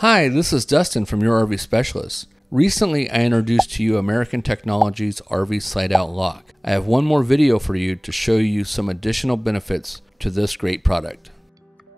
Hi, this is Dustin from Your RV Specialist. Recently, I introduced to you American Technology's RV Slide Out Lock. I have one more video for you to show you some additional benefits to this great product.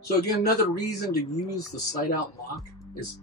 So again, another reason to use the slide out lock is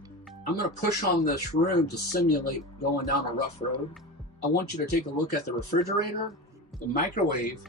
I'm going to push on this room to simulate going down a rough road. I want you to take a look at the refrigerator, the microwave,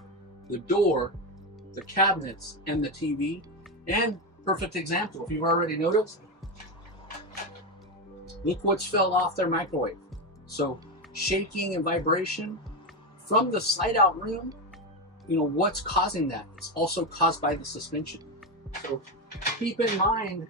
the door, the cabinets, and the TV. And perfect example, if you've already noticed, Look what's fell off their microwave. So shaking and vibration from the slide out room, you know, what's causing that? It's also caused by the suspension. So keep in mind,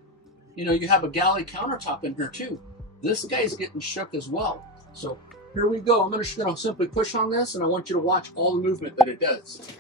you know, you have a galley countertop in here too. This guy's getting shook as well. So here we go. I'm going to simply push on this and I want you to watch all the movement that it does.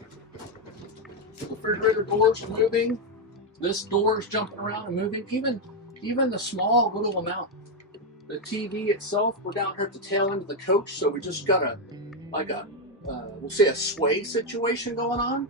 The refrigerator doors are moving. This door is jumping around and moving. Even, even the small little amount the TV itself, we're down here at the tail end of the coach, so we just got a, like a, uh, we'll say a sway situation going on.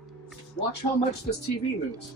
Watch how much this TV moves,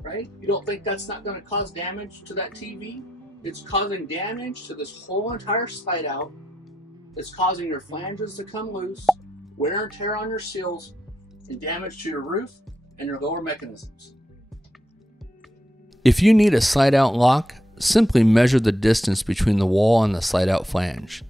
right? You don't think that's not going to cause damage to that TV? It's causing damage to this whole entire slide out. It's causing your flanges to come loose, wear and tear on your seals, and damage to your roof and your lower mechanisms. If you need a slide out lock, simply measure the distance between the wall and the slide out flange.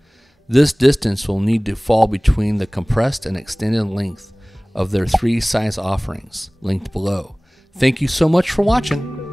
This distance will need to fall between the compressed and extended length of their three size offerings, linked below. Thank you so much for watching.